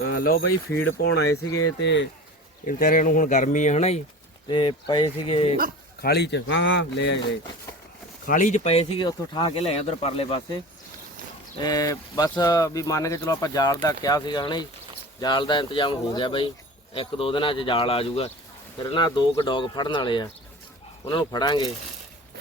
ਅਹ ਲਓ ਬਾਈ ਫੀਡ ਪਾਉਣ ਆਏ ਸੀਗੇ ਤੇ ਇਹ ਵਿਚਾਰਿਆਂ ਨੂੰ ਹੁਣ ਗਰਮੀ ਹੈ ਹਨਾ ਜੀ? ਤੇ ਪਏ ਸੀਗੇ ਖਾਲੀ ਚ, ਹਾਂ ਹਾਂ, ਲੈ ਆਏ, ਲੈ ਖਾਲੀ ਚ ਪਏ ਸੀਗੇ, ਉੱਥੋਂ ਠਾ ਕੇ ਲੈ ਆਏ ਉਧਰ ਪਰਲੇ ਪਾਸੇ। ਤੇ ਬਸ ਵੀ ਮੰਨ ਕੇ ਚਲੋ ਆਪਾਂ ਜਾਲ ਦਾ ਕਿਹਾ ਸੀਗਾ, ਹਨਾ ਜੀ? ਜਾਲ ਦਾ ਇੰਤਜ਼ਾਮ ਹੋ ਗਿਆ ਬਾਈ। ਇੱਕ ਦੋ ਦਿਨਾਂ 'ਚ ਜਾਲ ਆ ਜਾਊਗਾ। ਫਿਰ ਨਾ ਦੋ ਕੁ ਡੌਗ ਫੜਨ ਵਾਲੇ ਆ। ਉਹਨਾਂ ਨੂੰ ਫੜਾਂਗੇ।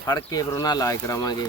ਫੜ ਕੇ ਫਿਰ ਉਹਨਾਂ ਨਾਲ ਇਲਾਜ ਕਰਾਵਾਂਗੇ।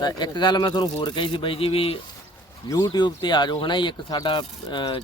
ਤਾਂ ਇੱਕ ਗੱਲ ਮੈਂ ਤੁਹਾਨੂੰ ਹੋਰ ਕਹੀ ਸੀ ਬਾਈ ਜੀ ਵੀ YouTube ਤੇ ਆ ਜਾਓ ਹਨਾ ਜੀ, ਇੱਕ ਸਾਡਾ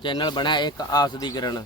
ਚੈਨਲ ਬਣਿਆ ਇੱਕ ਆਸ ਦੀ ਕਿਰਨ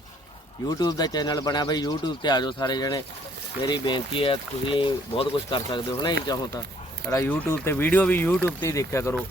YouTube ਦਾ ਚੈਨਲ ਬਣਿਆ ਬਈ YouTube ਤੇ ਆ ਜਾਓ ਸਾਰੇ ਜਣੇ। ਮੇਰੀ ਬੇਨਤੀ ਹੈ ਤੁਸੀਂ ਬਹੁਤ ਕੁਝ ਕਰ ਸਕਦੇ ਹੋ ਹਨਾ ਜੀ ਚਾਹੋ ਤਾਂ। ਸਾਡਾ YouTube ਤੇ ਵੀਡੀਓ ਵੀ YouTube ਤੇ ਹੀ ਦੇਖਿਆ ਕਰੋ।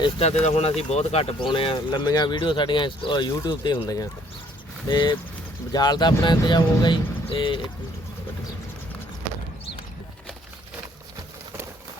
ਇੰਸਟਾ ਤੇ ਤਾਂ ਹੁਣ ਅਸੀਂ ਬਹੁਤ ਘੱਟ ਪਾਉਣੇ ਆ। ਲੰਮੀਆਂ ਵੀਡੀਓ ਸਾਡੀਆਂ ਇੰਸ- ਅਹ YouTube ਤੇ ਹੁੰਦੀਆਂ। ਤੇ ਜਾਲ ਦਾ ਆਪਣਾ ਇੰਤਜ਼ਾਮ ਹੋ ਗਿਆ ਜੀ ਤੇ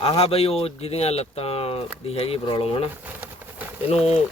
ਆਹ ਬਈ ਉਹ ਜਿਹਦੀਆਂ ਲੱਤਾਂ ਦੀ ਹੈਗੀ ਪ੍ਰੋਬਲਮ ਹਨਾ। ਇਹਨੂੰ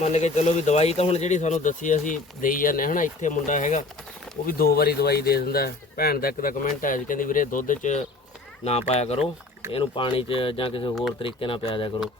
ਮੰਨ ਕੇ ਚਲੋ ਵੀ ਦਵਾਈ ਤਾਂ ਹੁਣ ਜਿਹੜੀ ਸਾਨੂੰ ਦੱਸੀ ਅਸੀਂ ਦੇਈ ਜਾਂਦੇ ਹਾਂ, ਹਨਾ, ਇੱਥੇ ਮੁੰਡਾ ਹੈਗਾ, ਉਹ ਵੀ ਦੋ ਵਾਰੀ ਦਵਾਈ ਦੇ ਦਿੰਦਾ ਭੈਣ ਦਾ ਇੱਕ ਦਾ ਕਮੈਂਟ ਆਇਆ ਜੀ ਕਹਿੰਦੀ ਵੀਰੇ ਦੁੱਧ 'ਚ ਨਾ ਪਾਇਆ ਕਰੋ, ਇਹਨੂੰ ਪਾਣੀ 'ਚ ਜਾਂ ਕਿਸੇ ਹੋਰ ਤਰੀਕੇ ਨਾਲ ਪਿਆ ਦਿਆ ਕਰੋ।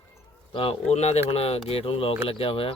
ਤਾਂ ਉਹਨਾਂ ਦੇ ਹੁਣ ਗੇਟ ਨੂੰ ਲੋਕ ਲੱਗਿਆ ਹੋਇਆ।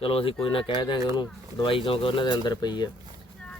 ਚਲੋ ਅਸੀਂ ਕੋਈ ਨਾ ਕਹਿ ਦਿਆਂਗੇ ਉਹਨੂੰ, ਦਵਾਈ ਕਿਉਂਕਿ ਉਹਨਾਂ ਦੇ ਅੰਦਰ ਪਈ ਹੈ।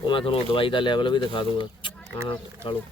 ਉਹ ਮੈਂ ਤੁਹਾਨੂੰ ਦਵਾਈ ਦਾ ਲੈਵਲ ਵੀ ਦਿਖਾ ਦੂੰਗਾ। ਹਾਂ ਖਾ ਲਓ।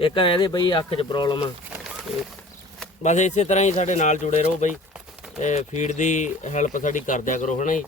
ਇੱਕ ਇਹਦੇ ਬਈ ਅੱਖ 'ਚ ਪ੍ਰੋਬਲਮ ਆ। ਬਸ ਇਸੇ ਤਰ੍ਹਾਂ ਹੀ ਸਾਡੇ ਨਾਲ ਜੁੜੇ ਰਹੋ ਬਈ। ਫੀਡ ਦੀ ਹੈਲਪ ਸਾਡੀ ਕਰ ਦਿਆ ਕਰੋ ਹਨਾ ਜੀ?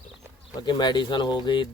ਬਾਕੀ ਮੈਡੀਸਨ ਹੋ ਗਈ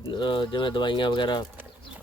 ਜਿਵੇਂ ਦਵਾਈਆਂ ਵਗੈਰਾ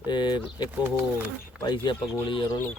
ਤੇ ਇੱਕ ਉਹ ਪਾਈ ਸੀ ਆਪਾਂ ਗੋਲੀ ਯਾਰ ਉਹਨੂੰ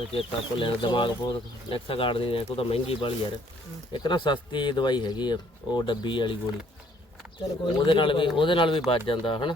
ਉਹ ਚੇਤਾ ਭੁੱਲਿਆ ਦਿਮਾਗ ਬਹੁਤ ਨੈਕਸਾ ਗਾਰਡ ਦੀ ਨੇ ਉਹ ਤਾਂ ਮਹਿੰਗੀ ਵਾਲੀ ਯਾਰ। ਇੱਕ ਨਾ ਸਸਤੀ ਦਵਾਈ ਹੈਗੀ ਆ ਉਹ ਡੱਬੀ ਵਾਲੀ ਗੋਲੀ। ਉਹਦੇ ਨਾਲ ਵੀ ਉਹਦੇ ਨਾਲ ਵੀ ਬਚ ਜਾਂਦਾ ਹਨਾ?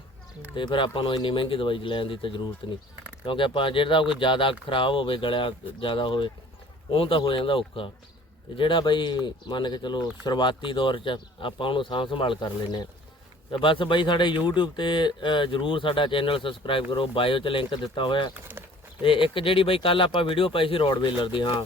ਤੇ ਫਿਰ ਆਪਾਂ ਨੂੰ ਇੰਨੀ ਮਹਿੰਗੀ ਦਵਾਈ ਲੈਣ ਦੀ ਤਾਂ ਜ਼ਰੂਰਤ ਨਹੀਂ। ਕਿਉਂਕਿ ਆਪਾਂ ਜਿਹੜਾ ਕੋਈ ਜ਼ਿਆਦਾ ਖਰਾਬ ਹੋਵੇ ਗਲਿਆ ਜ਼ਿਆਦਾ ਹੋਵੇ ਉਹ ਤਾਂ ਹੋ ਜਾਂਦਾ ਔਖਾ। ਤੇ ਜਿਹੜਾ ਬਈ ਮੰਨ ਕੇ ਚਲੋ ਸ਼ੁਰੂਆਤੀ ਦੌਰ 'ਚ ਆਪਾਂ ਉਹਨੂੰ ਸਾਂਭ ਸੰਭਾਲ ਕਰ ਲੈਨੇ ਆ ਤੇ ਬਸ ਬਈ ਸਾਡੇ YouTube ਤੇ ਜਰੂਰ ਸਾਡਾ ਚੈਨਲ ਸਬਸਕ੍ਰਾਈਬ ਕਰੋ ਬਾਇਓ 'ਚ ਲਿੰਕ ਦਿੱਤਾ ਹੋਇਆ। ਤੇ ਇੱਕ ਜਿਹੜੀ ਬਈ ਕੱਲ ਆਪਾਂ ਵੀਡੀਓ ਪਾਈ ਸੀ ਰੋਡ ਰੋਡਵੇਲਰ ਦੀ, ਹਾਂ,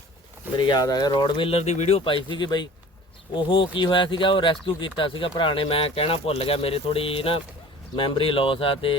ਮੇਰੇ ਯਾਦ ਆ ਗਿਆ। ਰੋਡ ਰੋਡਵੇਲਰ ਦੀ ਵੀਡੀਓ ਪਾਈ ਸੀਗੀ ਬਈ। ਉਹ ਕੀ ਹੋਇਆ ਸੀਗਾ, ਉਹ ਰੈਸਕਿਊ ਕੀਤਾ ਸੀਗਾ ਭਰਾ ਨੇ। ਮੈਂ ਕਹਿਣਾ ਭੁੱਲ ਗਿਆ, ਮੇਰੇ ਥੋੜੀ ਨਾ ਮੈਮਰੀ ਲਾਸ ਆ ਤੇ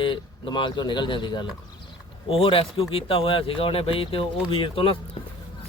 ਦਿਮਾਗ 'ਚੋਂ ਨਿਕਲ ਜਾਂਦੀ ਗੱਲ। ਉਹ ਰੈਸਕਿਊ ਕੀਤਾ ਹੋਇਆ ਸੀਗਾ ਉਹਨੇ ਬਈ ਤੇ ਉਹ ਵੀਰ ਤੋਂ ਨਾ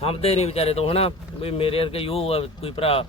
ਸਮਝਦੇ ਨਹੀਂ ਵਿਚਾਰੇ ਤੋਂ, ਹਨਾ? ਵੀ ਮੇਰੇ ਵਰਗੇ ਯੋ ਆ, ਕੋਈ ਭਰਾ।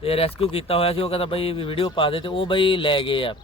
ਤੇ ਰੈਸਕਿਊ ਕੀਤਾ ਹੋਇਆ ਸੀ, ਉਹ ਕਹਿੰਦਾ ਬਈ ਵੀਡੀਓ ਪਾ ਦੇ ਤੇ ਉਹ ਬਈ ਲੈ ਗਏ ਆ।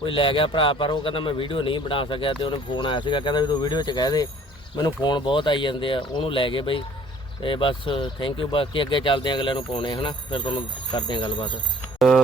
ਕੋਈ ਲੈ ਗਿਆ ਭਰਾ, ਪਰ ਉਹ ਕਹਿੰਦਾ ਮੈਂ ਵੀਡੀਓ ਨਹੀਂ ਬਣਾ ਸਕਿਆ ਤੇ ਉਹਨੇ ਫੋਨ ਆਇਆ ਸੀਗਾ, ਕਹਿੰਦਾ ਵੀ ਤੂੰ ਵੀਡੀਓ 'ਚ ਕਹਿ ਦੇ, ਮੈਨੂੰ ਫੋਨ ਬਹੁਤ ਆਈ ਜਾਂਦੇ ਆ, ਉਹਨੂੰ ਲੈ ਗਏ ਬਈ। ਤੇ ਬਸ ਥੈਂਕ ਯੂ ਬਾਕੀ ਅੱਗੇ ਚੱਲਦੇ ਆ ਅਗਲੇ ਨੂੰ ਪਾਉਣੇ ਹਨਾ? ਫਿਰ ਤੁਹਾਨੂੰ ਕਰਦੇ ਆ ਗੱਲਬਾਤ।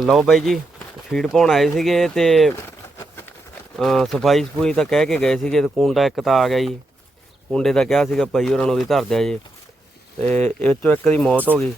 ਲਓ ਬਾਈ ਜੀ ਫੀਡ ਪਾਉਣ ਆਏ ਸੀਗੇ ਤੇ ਸਫ਼ਾਈ ਸਫੂਈ ਤਾਂ ਕਹਿ ਕੇ ਗਏ ਸੀਗੇ ਤੇ ਕੁੰਡਾ ਇੱਕ ਤਾਂ ਆ ਗਿਆ ਜੀ। ਕੁੰਡੇ ਦਾ ਕਿਹਾ ਸੀਗਾ, ਭਾਈ ਹੋਰਾਂ ਨੂੰ ਵੀ ਧਰ ਦਿਆ ਜੀ। ਤੇ ਇਹ ਚੋਂ ਇੱਕ ਦੀ ਮੌਤ ਹੋ ਗਈ।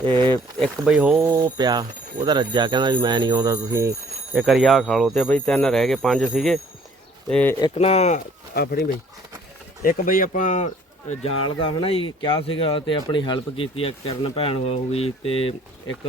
ਤੇ ਇੱਕ ਬਈ ਹੋ ਪਿਆ, ਉਹਦਾ ਰੱਜਾ ਕਹਿੰਦਾ ਵੀ ਮੈਂ ਨਹੀਂ ਆਉਂਦਾ, ਤੁਸੀਂ ਇੱਕ ਵਾਰੀ ਆਹ ਖਾ ਲਓ। ਤੇ ਬਈ ਤਿੰਨ ਰਹਿ ਗਏ, ਪੰਜ ਸੀਗੇ। ਤੇ ਇੱਕ ਨਾ ਆਪਣੀ ਬਈ, ਇੱਕ ਬਈ ਆਪਾਂ ਜਾਲ ਦਾ ਹਨਾ ਜੀ ਕਿਹਾ ਸੀਗਾ ਤੇ ਆਪਣੀ ਹੈਲਪ ਕੀਤੀ ਹੈ ਕਰਨ ਭੈਣ ਹੋ ਗਈ ਤੇ ਇੱਕ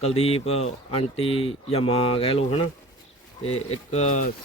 ਕੁਲਦੀਪ ਆਂਟੀ ਜਾਂ ਮਾਂ ਕਹਿ ਲਓ ਹਨਾ। ਤੇ ਇੱਕ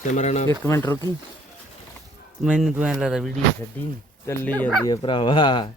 ਸਿਮਰਨ। ਇੱਕ ਮਿੰਟ ਰੁਕੀ। ਮੈਨੂੰ ਤੂੰ ਐ ਲੱਗਦਾ ਵੀਡੀਓ ਛੱਡੀ ਨਹੀਂ ਚੱਲੀ ਜਾਂਦੀ ਹੈ ਭਰਾਵਾ।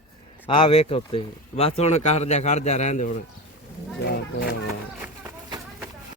ਆ ਵੇਖ ਉੱਤੇ ਬਸ ਹੁਣ ਕਰ ਜਾ ਖੜ ਜਾ ਰਹਿੰਦੇ ਹੁਣ। ਜਾ ਭਰਾਵਾ।